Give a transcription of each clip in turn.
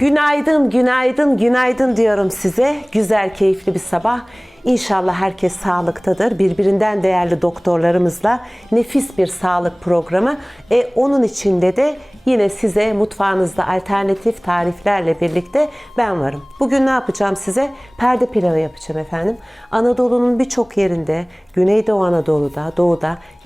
Günaydın, günaydın, günaydın diyorum size. Güzel, keyifli bir sabah. İnşallah herkes sağlıktadır. Birbirinden değerli doktorlarımızla nefis bir sağlık programı. E, onun içinde de yine size mutfağınızda alternatif tariflerle birlikte ben varım. Bugün ne yapacağım size? Perde pilavı yapacağım efendim. Anadolu'nun birçok yerinde, Güneydoğu Anadolu'da, Doğu'da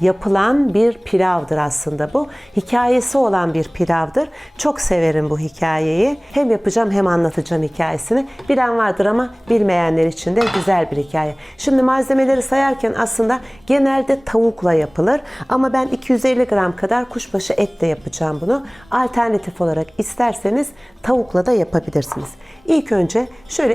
yapılan bir pilavdır aslında bu. Hikayesi olan bir pilavdır. Çok severim bu hikayeyi. Hem yapacağım hem anlatacağım hikayesini. Bilen vardır ama bilmeyenler için de güzel bir hikaye. Şimdi malzemeleri sayarken aslında genelde tavukla yapılır. Ama ben 250 gram kadar kuşbaşı etle yapacağım bunu. Alternatif olarak isterseniz tavukla da yapabilirsiniz. İlk önce şöyle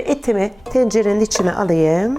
etimi tencerenin içine alayım.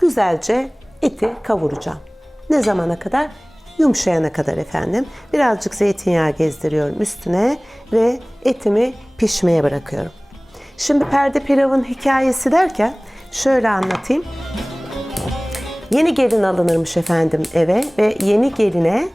Güzelce eti kavuracağım. Ne zamana kadar? Yumuşayana kadar efendim. Birazcık zeytinyağı gezdiriyorum üstüne ve etimi pişmeye bırakıyorum. Şimdi perde pilavın hikayesi derken şöyle anlatayım. Yeni gelin alınırmış efendim eve ve yeni geline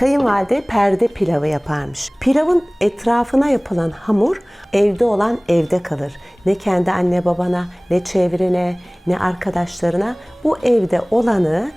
kayınvalide perde pilavı yaparmış. Pilavın etrafına yapılan hamur evde olan evde kalır. Ne kendi anne babana, ne çevrene, ne arkadaşlarına bu evde olanı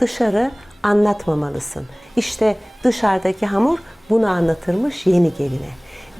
dışarı anlatmamalısın. İşte dışarıdaki hamur bunu anlatırmış yeni geline.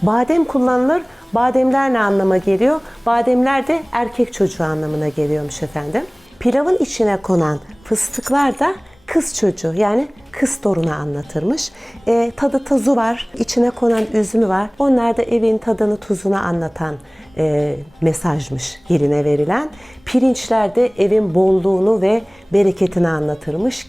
Badem kullanılır. Bademler ne anlama geliyor? Bademler de erkek çocuğu anlamına geliyormuş efendim. Pilavın içine konan fıstıklar da kız çocuğu yani kız torunu anlatırmış. E, tadı tuzu var, içine konan üzümü var. Onlar da evin tadını tuzunu anlatan e, mesajmış geline verilen. Pirinçler de evin bolluğunu ve bereketini anlatırmış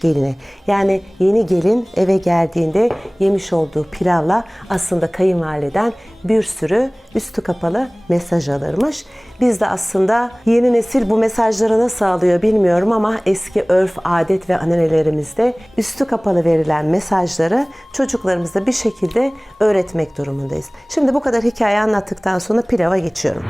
geline. Yani yeni gelin eve geldiğinde yemiş olduğu pilavla aslında kayınvaliden bir sürü üstü kapalı mesaj alırmış. Biz de aslında yeni nesil bu mesajları nasıl alıyor bilmiyorum ama eski örf, adet ve annelerimizde üstü kapalı verilen mesajları çocuklarımıza bir şekilde öğretmek durumundayız. Şimdi bu kadar hikaye anlattıktan sonra pilava geçiyorum.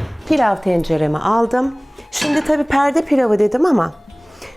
Pilav tenceremi aldım. Şimdi tabii perde pilavı dedim ama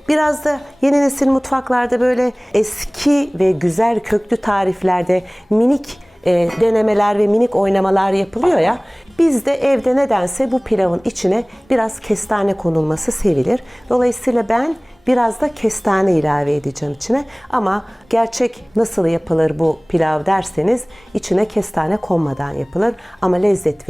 Biraz da yeni nesil mutfaklarda böyle eski ve güzel köklü tariflerde minik e, denemeler ve minik oynamalar yapılıyor ya. Bizde evde nedense bu pilavın içine biraz kestane konulması sevilir. Dolayısıyla ben biraz da kestane ilave edeceğim içine. Ama gerçek nasıl yapılır bu pilav derseniz içine kestane konmadan yapılır. Ama lezzet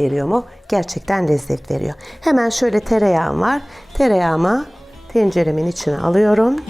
veriyor mu? Gerçekten lezzet veriyor. Hemen şöyle tereyağım var. Tereyağıma tenceremin içine alıyorum.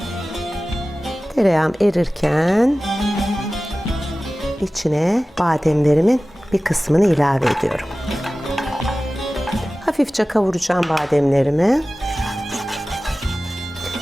Tereyağım erirken içine bademlerimin bir kısmını ilave ediyorum. Hafifçe kavuracağım bademlerimi.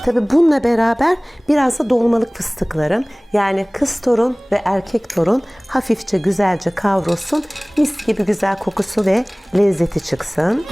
Tabi bununla beraber biraz da dolmalık fıstıklarım yani kız torun ve erkek torun hafifçe güzelce kavrulsun. Mis gibi güzel kokusu ve lezzeti çıksın.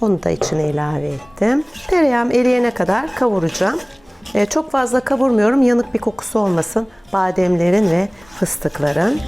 Onu da içine ilave ettim. Tereyağım eriyene kadar kavuracağım. Ee, çok fazla kavurmuyorum yanık bir kokusu olmasın bademlerin ve fıstıkların.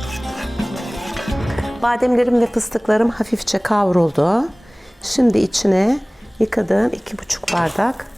Bademlerim ve fıstıklarım hafifçe kavruldu. Şimdi içine yıkadığım iki buçuk bardak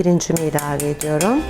pirincimi ilave ediyorum.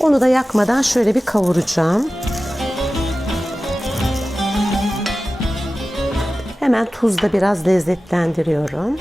Onu da yakmadan şöyle bir kavuracağım. Hemen tuzla biraz lezzetlendiriyorum.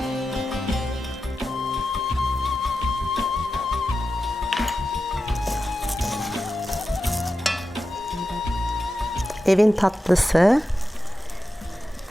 Evin tatlısı,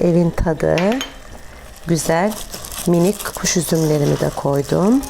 evin tadı, güzel minik kuş üzümlerimi de koydum.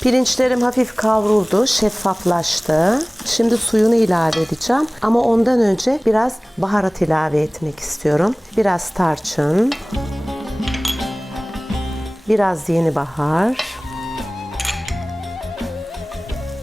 Pirinçlerim hafif kavruldu, şeffaflaştı. Şimdi suyunu ilave edeceğim. Ama ondan önce biraz baharat ilave etmek istiyorum. Biraz tarçın. Biraz yeni bahar.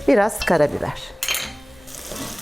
Biraz karabiber.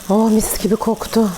Oh mis gibi koktu.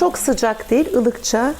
Çok sıcak değil, ılıkça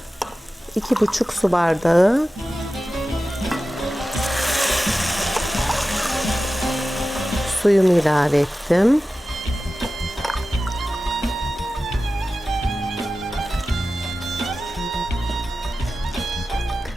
iki buçuk su bardağı suyumu ilave ettim.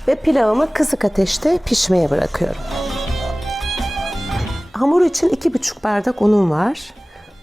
Ve pilavımı kısık ateşte pişmeye bırakıyorum. Hamur için iki buçuk bardak unum var.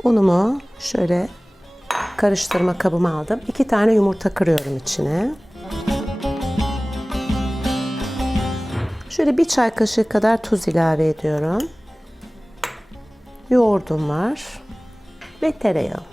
Unumu şöyle karıştırma kabıma aldım. İki tane yumurta kırıyorum içine. Şöyle bir çay kaşığı kadar tuz ilave ediyorum. Yoğurdum var ve tereyağı.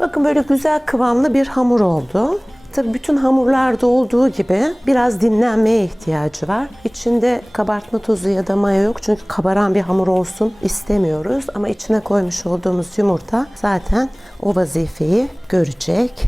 Bakın böyle güzel kıvamlı bir hamur oldu. Tabii bütün hamurlarda olduğu gibi biraz dinlenmeye ihtiyacı var. İçinde kabartma tozu ya da maya yok çünkü kabaran bir hamur olsun istemiyoruz. Ama içine koymuş olduğumuz yumurta zaten o vazifeyi görecek.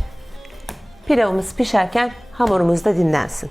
Pilavımız pişerken hamurumuz da dinlensin.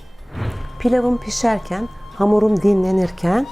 Pilavım pişerken, hamurum dinlenirken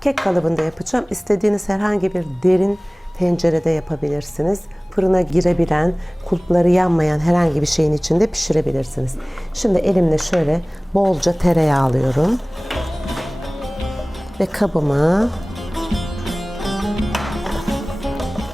kek kalıbında yapacağım. İstediğiniz herhangi bir derin tencerede yapabilirsiniz. Fırına girebilen, kulpları yanmayan herhangi bir şeyin içinde pişirebilirsiniz. Şimdi elimle şöyle bolca tereyağı alıyorum. Ve kabımı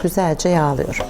güzelce yağlıyorum.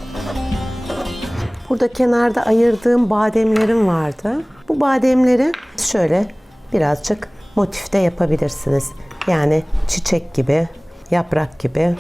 Burada kenarda ayırdığım bademlerim vardı. Bu bademleri şöyle birazcık motifte yapabilirsiniz. Yani çiçek gibi, yaprak gibi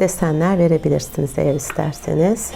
desenler verebilirsiniz eğer isterseniz.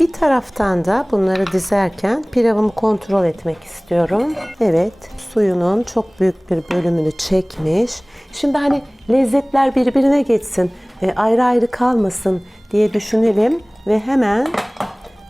Bir taraftan da bunları dizerken pilavımı kontrol etmek istiyorum. Evet, suyunun çok büyük bir bölümünü çekmiş. Şimdi hani lezzetler birbirine geçsin, e, ayrı ayrı kalmasın diye düşünelim ve hemen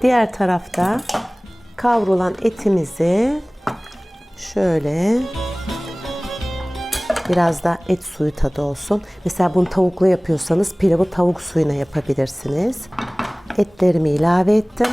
diğer tarafta kavrulan etimizi şöyle biraz da et suyu tadı olsun. Mesela bunu tavuklu yapıyorsanız pilavı tavuk suyuna yapabilirsiniz. Etlerimi ilave ettim.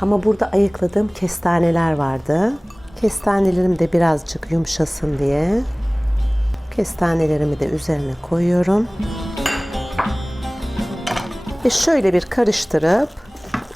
Ama burada ayıkladığım kestaneler vardı. Kestanelerim de birazcık yumuşasın diye. Kestanelerimi de üzerine koyuyorum. Ve şöyle bir karıştırıp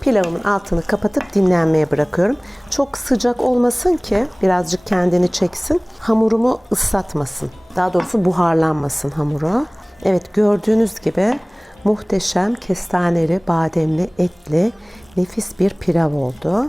pilavımın altını kapatıp dinlenmeye bırakıyorum. Çok sıcak olmasın ki birazcık kendini çeksin. Hamurumu ıslatmasın. Daha doğrusu buharlanmasın hamuru. Evet gördüğünüz gibi muhteşem kestaneli, bademli, etli nefis bir pilav oldu.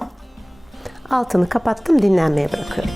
Altını kapattım dinlenmeye bırakıyorum.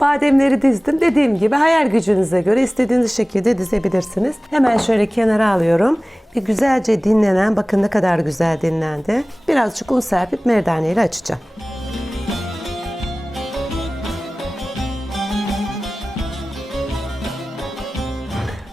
Bademleri dizdim. Dediğim gibi hayal gücünüze göre istediğiniz şekilde dizebilirsiniz. Hemen şöyle kenara alıyorum. Bir güzelce dinlenen, bakın ne kadar güzel dinlendi. Birazcık un serpip merdane ile açacağım.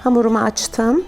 Hamurumu açtım.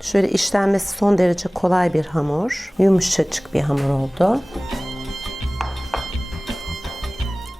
Şöyle işlenmesi son derece kolay bir hamur. Yumuşacık bir hamur oldu.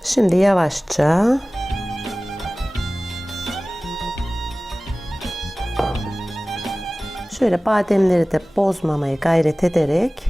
Şimdi yavaşça Şöyle bademleri de bozmamayı gayret ederek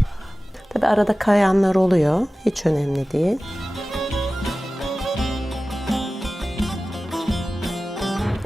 tabi arada kayanlar oluyor. Hiç önemli değil.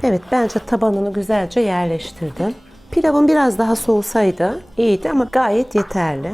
Evet bence tabanını güzelce yerleştirdim. Pilavın biraz daha soğusaydı iyiydi ama gayet yeterli.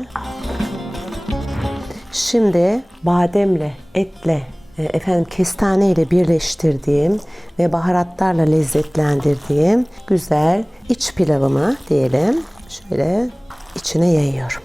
Şimdi bademle, etle, e, efendim kestane ile birleştirdiğim ve baharatlarla lezzetlendirdiğim güzel iç pilavımı diyelim şöyle içine yayıyorum.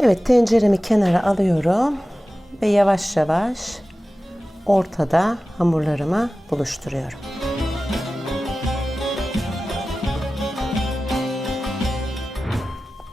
Evet tenceremi kenara alıyorum ve yavaş yavaş ortada hamurlarımı buluşturuyorum.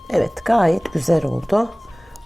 Evet gayet güzel oldu.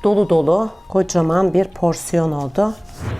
Dolu dolu kocaman bir porsiyon oldu.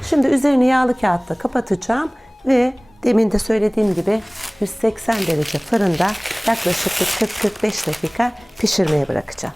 Şimdi üzerini yağlı kağıtla kapatacağım ve demin de söylediğim gibi 180 derece fırında yaklaşık 40-45 dakika pişirmeye bırakacağım.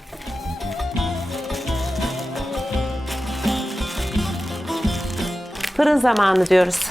Fırın zamanı diyoruz.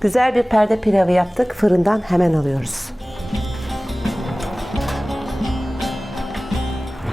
Güzel bir perde pilavı yaptık. Fırından hemen alıyoruz.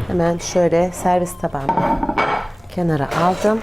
Hemen şöyle servis tabağımı kenara aldım.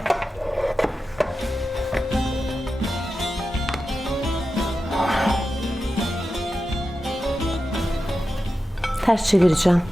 Ters çevireceğim.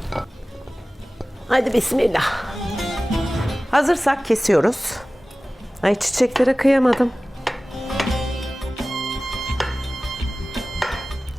Hadi bismillah. Hazırsak kesiyoruz. Ay çiçeklere kıyamadım.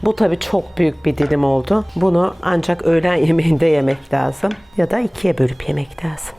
Bu tabii çok büyük bir dilim oldu. Bunu ancak öğlen yemeğinde yemek lazım. Ya da ikiye bölüp yemek lazım.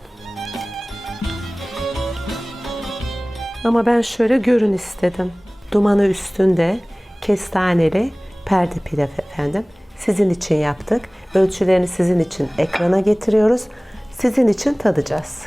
Ama ben şöyle görün istedim. Dumanı üstünde kestaneli perde pilav efendim. Sizin için yaptık. Ölçülerini sizin için ekrana getiriyoruz. Sizin için tadacağız.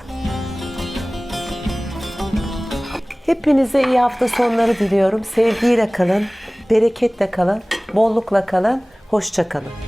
Hepinize iyi hafta sonları diliyorum. Sevgiyle kalın, bereketle kalın, bollukla kalın, hoşça kalın.